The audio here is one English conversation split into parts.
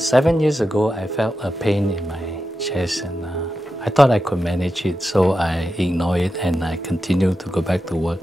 Seven years ago, I felt a pain in my chest and uh, I thought I could manage it, so I ignored it and I continued to go back to work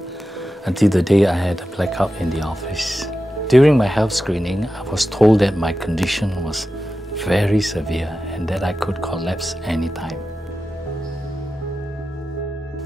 until the day I had a blackout in the office. During my health screening, I was told that my condition was very severe and that I could collapse anytime.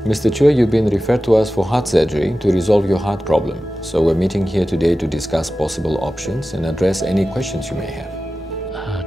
Mr. Chua, you've been referred to us for heart surgery to resolve your heart problem. So we're meeting here today to discuss possible options and address any questions you may have.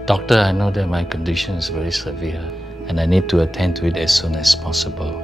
Doctor, I know that my condition is very severe and I need to attend to it as soon as possible.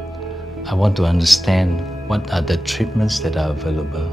I want to understand what are the treatments that are available.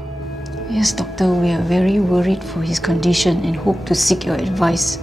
Yes, doctor, we are very worried for his condition and hope to seek your advice.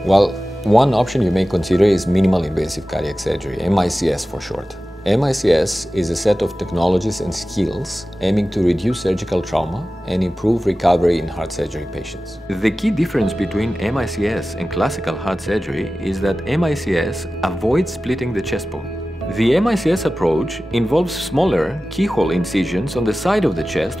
Well, one option you may consider is minimal invasive cardiac surgery, MICS for short. MICS is a set of technologies and skills aiming to reduce surgical trauma and improve recovery in heart surgery patients. The key difference between MICS and classical heart surgery is that MICS avoids splitting the chest bone. The MICS approach involves smaller keyhole incisions on the side of the chest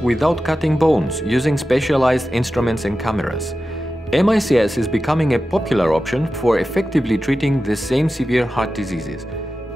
without cutting bones using specialized instruments and cameras. MICS is becoming a popular option for effectively treating the same severe heart diseases.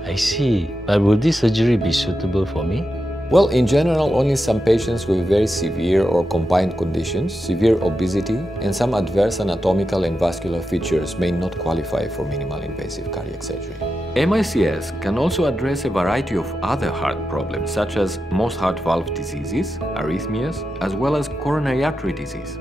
I see. But will this surgery be suitable for me? Well, in general, only some patients with very severe or combined conditions, severe obesity, and some adverse anatomical and vascular features may not qualify for minimal invasive cardiac surgery. MICS can also address a variety of other heart problems such as most heart valve diseases, arrhythmias, as well as coronary artery disease.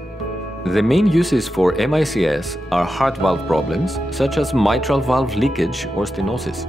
The main uses for MICS are heart valve problems such as mitral valve leakage or stenosis.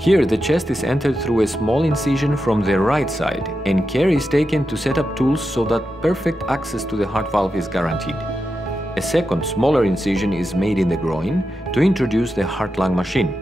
Here, the chest is entered through a small incision from the right side and care is taken to set up tools so that perfect access to the heart valve is guaranteed. A second, smaller incision is made in the groin to introduce the heart-lung machine.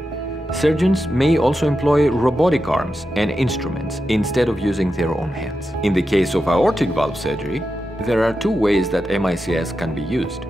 Surgeons may also employ robotic arms and instruments instead of using their own hands. In the case of aortic valve surgery, there are two ways that MICS can be used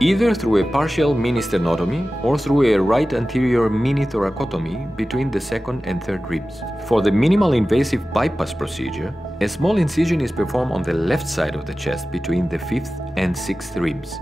either through a partial mini sternotomy or through a right anterior mini thoracotomy between the second and third ribs. For the minimal invasive bypass procedure, a small incision is performed on the left side of the chest between the fifth and sixth ribs.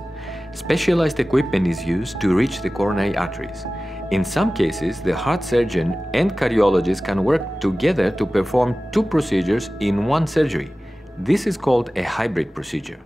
Specialized equipment is used to reach the coronary arteries. In some cases, the heart surgeon and cardiologist can work together to perform two procedures in one surgery. This is called a hybrid procedure.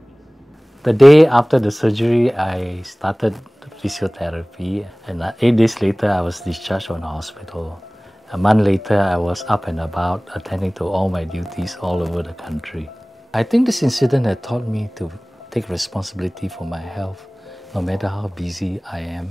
The day after the surgery, I started physiotherapy, and uh, eight days later, I was discharged from the hospital. A month later, I was up and about, attending to all my duties all over the country. I think this incident had taught me to take responsibility for my health, no matter how busy I am.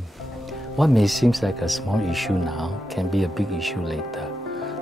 What may seem like a small issue now can be a big issue later.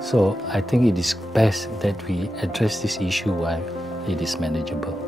So I think it is best that we address this issue while it is manageable.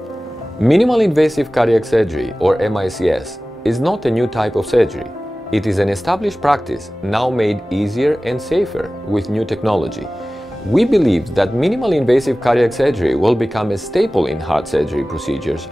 Minimal invasive cardiac surgery, or MICS, is not a new type of surgery. It is an established practice now made easier and safer with new technology. We believe that minimal invasive cardiac surgery will become a staple in heart surgery procedures.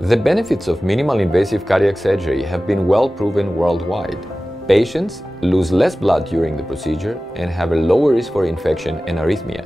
The benefits of minimal invasive cardiac surgery have been well proven worldwide. Patients lose less blood during the procedure and have a lower risk for infection and arrhythmia.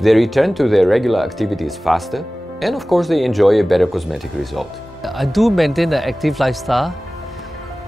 They return to their regular activities faster and of course they enjoy a better cosmetic result. I do maintain an active lifestyle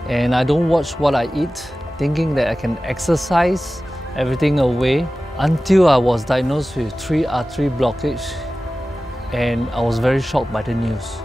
and I don't watch what I eat, thinking that I can exercise everything away until I was diagnosed with three artery blockage and I was very shocked by the news.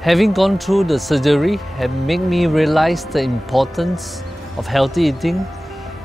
Having gone through the surgery had made me realize the importance of healthy eating.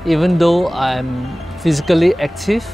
Even though I'm physically active,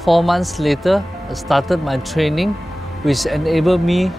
four months later I started my training which enabled me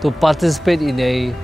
to participate in a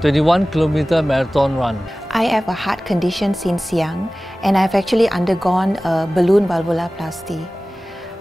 21 kilometer marathon run. I have a heart condition since young and I've actually undergone a balloon valvuloplasty.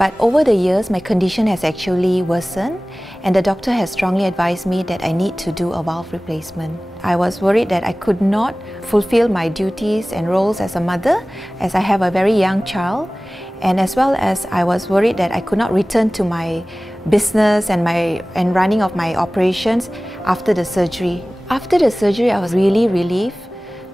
But over the years, my condition has actually worsened and the doctor has strongly advised me that I need to do a valve replacement. I was worried that I could not fulfill my duties and roles as a mother as I have a very young child and as well as I was worried that I could not return to my business and my and running of my operations after the surgery. After the surgery, I was really relieved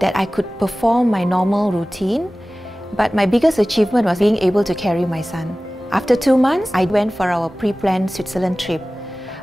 that I could perform my normal routine, but my biggest achievement was being able to carry my son. After two months, I went for our pre-planned Switzerland trip.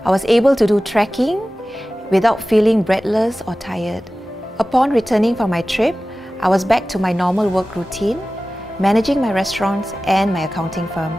I was able to do trekking without feeling breathless or tired. Upon returning from my trip, I was back to my normal work routine, managing my restaurants and my accounting firm.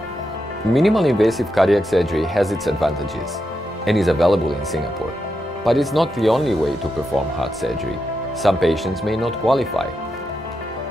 Minimal invasive cardiac surgery has its advantages and is available in Singapore. But it's not the only way to perform heart surgery. Some patients may not qualify.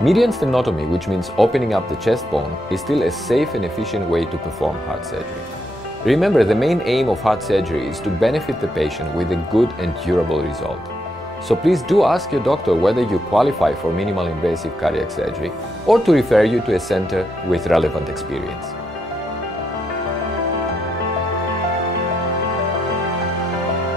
Median sternotomy, which means opening up the chest bone, is still a safe and efficient way to perform heart surgery. Remember, the main aim of heart surgery is to benefit the patient with a good and durable result. So please do ask your doctor whether you qualify for minimal invasive cardiac surgery or to refer you to a center with relevant experience.